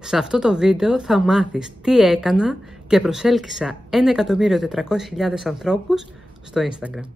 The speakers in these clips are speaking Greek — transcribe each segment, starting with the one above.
Σε αυτό το βίντεο θα μάθεις τι έκανα και προσέλκυσα 1.400.000 ανθρώπους στο Instagram.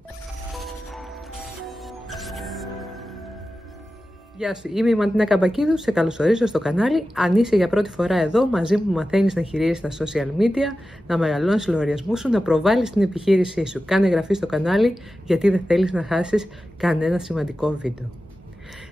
Γεια σου, είμαι η Μαντίνα Καμπακίδου, σε καλωσορίζω στο κανάλι. Αν είσαι για πρώτη φορά εδώ, μαζί μου μαθαίνεις να χειρίζεις τα social media, να μεγαλώνεις λογαριασμούς σου, να προβάλλεις την επιχείρησή σου. Κάνε εγγραφή στο κανάλι, γιατί δεν θέλεις να χάσεις κανένα σημαντικό βίντεο.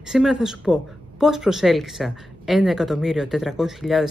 Σήμερα θα σου πω πώς προσέλκυσα 1.400.000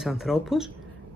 ανθρώπους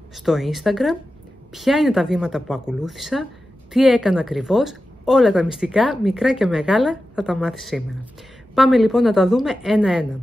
στο Instagram, ποια είναι τα βήματα που ακολούθησα, τι έκανα ακριβώς, όλα τα μυστικά, μικρά και μεγάλα, θα τα μάθεις σήμερα. Πάμε λοιπόν να τα δούμε ένα-ένα.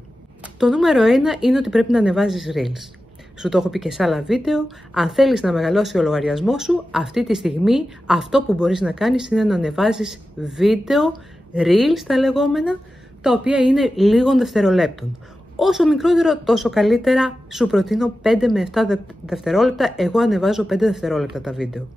Το νούμερο 1 είναι ότι πρέπει να ανεβάζεις Reels. Σου το έχω πει και σε άλλα βίντεο. Αν θέλεις να μεγαλώσει ο λογαριασμός σου, αυτή τη στιγμή αυτό που μπορείς να κάνεις είναι να ανεβάζεις βίντεο, Reels τα λεγόμενα, τα οποία είναι λίγων δευτερολέπτων. Όσο μικρότερο, τόσο καλύτερα. Σου προτείνω 5 με 7 δευτερόλεπτα. Εγώ ανεβάζω 5 δευτερόλεπτα τα βίντεο.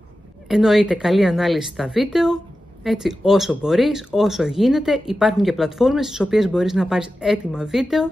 Εννοείται καλή ανάλυση στα βίντεο, έτσι όσο μπορείς, όσο γίνεται. Υπάρχουν και πλατφόρμες στις οποίες μπορείς να πάρεις έτοιμα βίντεο,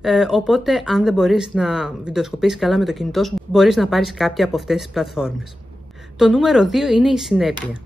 ε, οπότε αν δεν μπορείς να βιντεοσκοπήσεις καλά με το κινητό σου, μπορείς να πάρεις κάποια από αυτές τις πλατφόρμες. Το νούμερο 2 είναι η συνέπεια.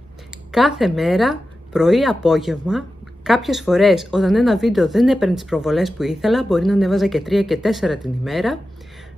Κάθε μέρα, πρωί, απόγευμα, Κάποιες φορές, όταν ένα βίντεο δεν έπαιρνε τις προβολές που ήθελα, μπορεί να ανέβαζα και 3 και 4 την ημέρα,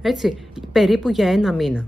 έτσι, περίπου για ένα μήνα.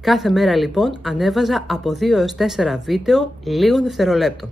Κάθε μέρα λοιπόν ανέβαζα από 2 έως 4 βίντεο λίγο δευτερολέπτο.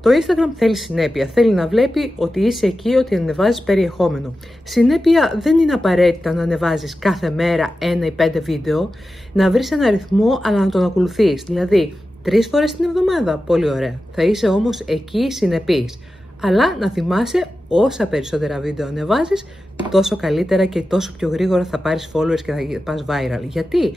Το Instagram θέλει συνέπεια, θέλει να βλέπει ότι είσαι εκεί, ότι ανεβάζεις περιεχόμενο. Συνέπεια δεν είναι απαραίτητα να ανεβάζεις κάθε μέρα ένα ή πέντε βίντεο, να βρεις ένα αριθμό αλλά να τον ακολουθείς. Δηλαδή, τρεις φορές την εβδομάδα, πολύ ωραία. Θα είσαι όμως εκεί συνεπής αλλά να θυμάσαι όσα περισσότερα βίντεο ανεβάζεις, τόσο καλύτερα και τόσο πιο γρήγορα θα πάρεις followers και θα πας viral. Γιατί;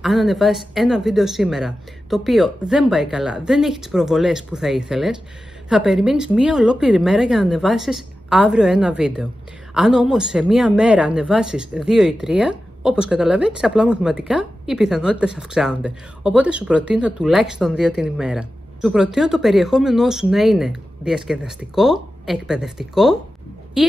Αν ανεβάζεις ένα βίντεο σήμερα, το οποίο δεν πάει καλά, δεν έχει τις προβολές που θα ήθελες, θα περιμένεις μία ολόκληρη μέρα για να ανεβάσεις αύριο ένα βίντεο. Αν όμως σε μία μέρα ανεβάσεις δύο ή τρία, όπως καταλαβαίνεις, απλά μαθηματικά οι πιθανότητες αυξάνονται. Οπότε σου προτείνω τουλάχιστον δύο την ημέρα. Σου προτείνω το περιεχόμενό σου να είναι διασκεδαστικό, εκπαιδευτικό ή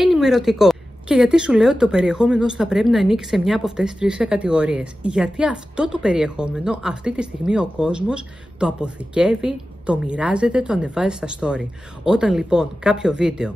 ενημερωτικό. Και γιατί σου λέω ότι το περιεχόμενο σου θα πρέπει να ανήκει σε μια από αυτές τις τρεις κατηγορίες. Γιατί αυτό το περιεχόμενο αυτή τη στιγμή ο κόσμος το αποθηκεύει, το μοιράζεται, το ανεβάζει στα story. Όταν λοιπόν κάποιο βίντεο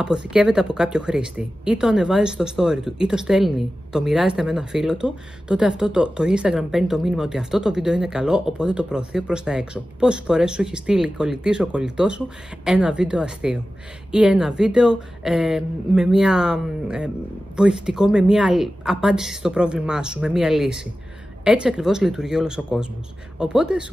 αποθηκεύεται από κάποιο χρήστη ή το ανεβάζει στο story του ή το στέλνει, το μοιράζεται με ένα φίλο του, τότε αυτό το, το Instagram παίρνει το μήνυμα ότι αυτό το βίντεο είναι καλό, οπότε το προωθεί προς τα έξω. Πόσες φορές σου έχει στείλει κολλητής ο κολλητός σου ένα βίντεο αστείο; Ή ένα βίντεο ε, με μια, ε, βοηθητικό με μια απάντηση στο πρόβλημά σου, με μια λύση. Έτσι ακριβώς λειτουργεί όλος ο κόσμος. Οπότε σου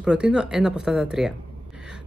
προτείνω ένα από αυτά τα τρία.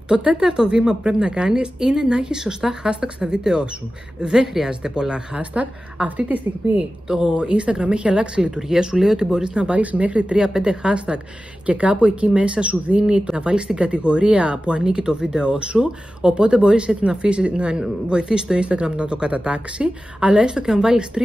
Το τέταρτο βήμα που πρέπει να κάνεις είναι να έχεις σωστά hashtag στα βίντεό σου. Δεν χρειάζεται πολλά hashtag. Αυτή τη στιγμή το Instagram έχει αλλάξει λειτουργία. Σου λέει ότι μπορείς να βάλεις μέχρι 3-5 hashtag και κάπου εκεί μέσα σου δίνει το να βάλεις την κατηγορία που ανήκει το βίντεο σου. Οπότε μπορείς έτσι να, αφήσεις, να βοηθήσεις το Instagram να το κατατάξει. Αλλά έστω και αν βάλεις 3-5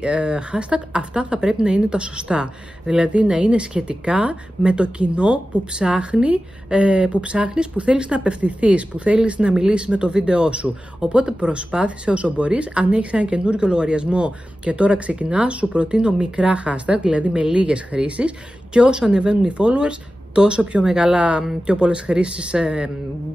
ε, hashtag, αυτά θα πρέπει να είναι τα σωστά. Δηλαδή να είναι σχετικά με το κοινό που ψάχνει, ε, που ψάχνεις, που θέλεις να απευθυνθείς, που θέλεις να μιλήσεις με το βίντεό σου. Οπότε προσπάθησε όσο μπορείς. Αν έχεις ένα καινούριο λογαριασμό και τώρα ξεκινάς, σου προτείνω μικρά hashtag, δηλαδή με λίγες χρήσεις. Και όσο ανεβαίνουν οι followers, τόσο πιο μεγάλα, πιο πολλές χρήσεις ε,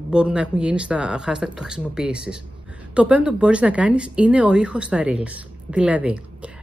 μπορούν να έχουν γίνει στα hashtag που θα χρησιμοποιήσεις. Το πέμπτο που μπορείς να κάνεις είναι ο ήχος στα reels. Δηλαδή,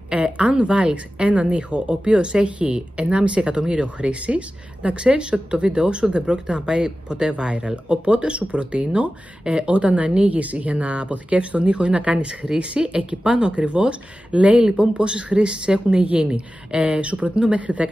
ε, αν βάλεις έναν ήχο ο οποίος έχει 1,5 εκατομμύριο χρήσεις, να ξέρεις ότι το βίντεο σου δεν πρόκειται να πάει ποτέ viral. Οπότε σου προτείνω ε, όταν ανοίγεις για να αποθηκεύσεις τον ήχο ή να κάνεις χρήση, εκεί πάνω ακριβώς λέει λοιπόν πόσες χρήσεις έχουν γίνει. Ε, σου προτείνω μέχρι 10.000.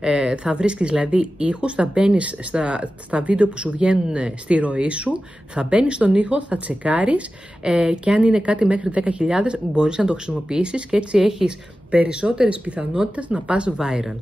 Ε, θα βρίσκεις δηλαδή ήχους, θα μπαίνεις στα, στα βίντεο που σου βγαίνουν στη ροή σου, θα μπαίνεις στον ήχο, θα τσεκάρεις ε, και αν είναι κάτι μέχρι 10.000 μπορείς να το χρησιμοποιήσεις και έτσι έχεις περισσότερες πιθανότητες να πας viral.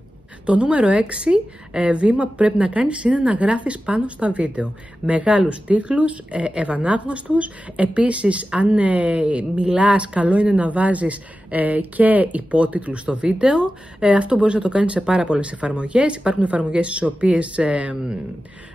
Το νούμερο 6 ε, βήμα που πρέπει να κάνεις είναι να γράφεις πάνω στα βίντεο. Μεγάλους τίτλους, ε, ευανάγνωστους. Επίσης, αν ε, μιλάς, καλό είναι να βάζεις ε, και υπότιτλους στο βίντεο. Ε, αυτό μπορείς να το κάνεις σε πάρα πολλές εφαρμογές. Υπάρχουν εφαρμογές στις οποίες ε,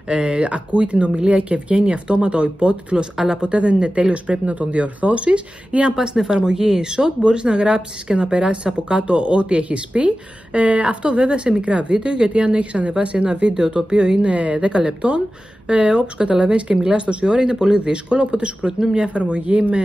ε, ακούει την ομιλία και βγαίνει αυτόματα ο υπότιτλος, αλλά ποτέ δεν είναι τέλειος, πρέπει να τον διορθώσεις. Ή αν πας στην εφαρμογή shot, μπορείς να γράψεις και να περάσεις από κάτω ό,τι έχεις πει. Ε, αυτό βέβαια σε μικρά βίντεο, γιατί αν έχεις ανεβάσει ένα βίντεο το οποίο είναι 10 λεπτών, ε, όπως καταλαβαίνεις και μιλάς τόση ώρα, είναι πολύ δύσκολο, οπότε σου προτείνω μια εφαρμογή με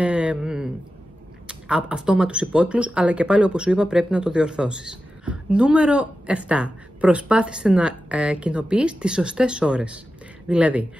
αυτόματους υπότιτλους, αλλά και πάλι όπως σου είπα πρέπει να το διορθώσεις. Νούμερο 7. Προσπάθησε να ε, κοινοποιείς τις σωστές ώρες. Δηλαδή,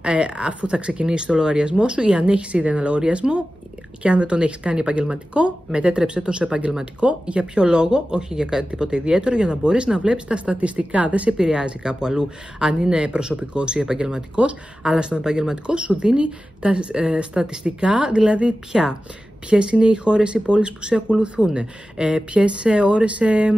ε, αφού θα ξεκινήσει το λογαριασμό σου ή αν έχεις ήδη ένα λογαριασμό και αν δεν τον έχεις κάνει επαγγελματικό, μετέτρεψε τον σε επαγγελματικό. Για ποιο λόγο, όχι για κάτι τίποτα ιδιαίτερο, για να μπορείς να βλέπεις τα στατιστικά. Δεν σε επηρεάζει κάπου αλλού αν είναι προσωπικός ή επαγγελματικός, αλλά στον επαγγελματικό σου δίνει τα ε, στατιστικά, δηλαδή πια ποιες είναι οι χώρες, οι πόλεις που σε ακολουθούν, ε, ποιες ε, ώρες ε,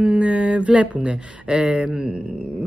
βλέπουν, ε,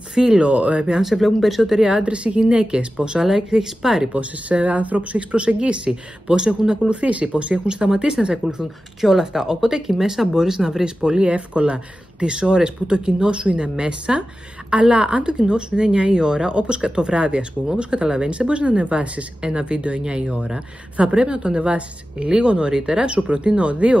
φίλο, ε, αν σε βλέπουν περισσότεροι άντρες ή γυναίκες, πόσα άλλα έχεις πάρει, πόσες ε, ανθρώπους έχεις προσεγγίσει, πώς έχουν ακολουθήσει, πόσοι έχουν σταματήσει να σε ακολουθούν και όλα αυτά. Οπότε εκεί μέσα μπορείς να βρεις πολύ εύκολα τις ώρες που το κοινό σου είναι μέσα, αλλά αν το κοινό σου είναι 9 η ώρα, όπως το βράδυ ας πούμε, όπως καταλαβαίνεις, δεν μπορείς να ανεβάσεις ένα βίντεο 9 η ώρα, θα πρέπει να το ανεβάσεις λίγο νωρίτερα, σου προτείνω 2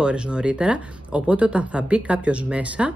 ώρες νωρίτερα, οπότε όταν θα μπει κάποιος μέσα,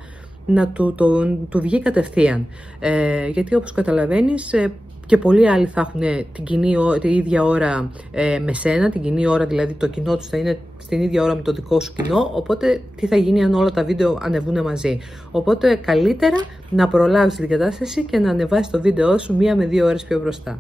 να του, το, του βγει κατευθείαν. Ε, γιατί όπως καταλαβαίνεις, ε, και πολλοί άλλοι θα έχουν την, κοινή, την ίδια ώρα ε, με σένα, την κοινή ώρα δηλαδή το κοινό τους θα είναι στην ίδια ώρα με το δικό σου κοινό, οπότε τι θα γίνει αν όλα τα βίντεο ανεβούν μαζί. Οπότε καλύτερα να προλάβεις την κατάσταση και να ανεβάσεις το βίντεο σου μία με δύο ώρες πιο μπροστά.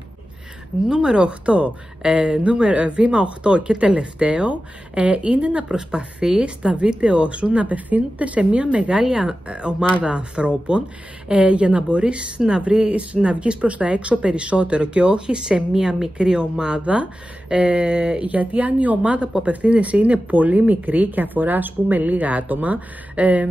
Νούμερο 8, ε, νούμερο, ε, βήμα 8 και τελευταίο ε, είναι να προσπαθείς τα βίντεο σου να απευθύνονται σε μια μεγάλη ε, ομάδα ανθρώπων ε, για να μπορείς να, βρεις, να βγεις προς τα έξω περισσότερο και όχι σε μια μικρή ομάδα ε, γιατί αν η ομάδα που απευθύνεσαι είναι πολύ μικρή και αφορά ας πούμε λίγα άτομα ε,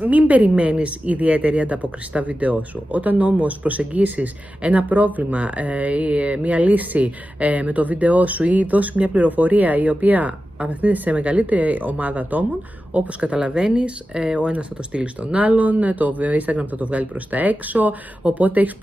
μην περιμένεις ιδιαίτερη ανταπόκριση στα βίντεο σου. Όταν όμως προσεγγίσεις ένα πρόβλημα ή ε, μια λύση ε, με το βίντεο σου ή δώσεις μια πληροφορία η οποία απευθύνεται σε μεγαλύτερη ομάδα ατόμων, όπως καταλαβαίνεις, ε, ο ένας θα το στείλει στον άλλον, το Instagram θα το βγάλει προς τα έξω, οπότε έχεις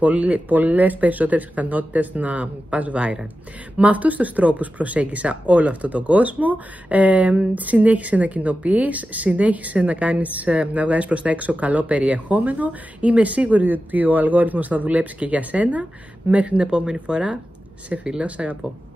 πολλές περισσότερες πιθανότητες να πας viral. Με αυτούς τους τρόπους προσέγγισα όλο αυτό τον κόσμο, ε, συνέχισε να κοινοποιείς, συνέχισε να, κάνεις, ε, να βγάζεις προς τα έξω καλό περιεχόμενο, είμαι σίγουρη ότι ο αλγόριθμος θα δουλέψει και για σένα. Μέχρι την επόμενη φορά, σε φιλώ, σε αγαπώ.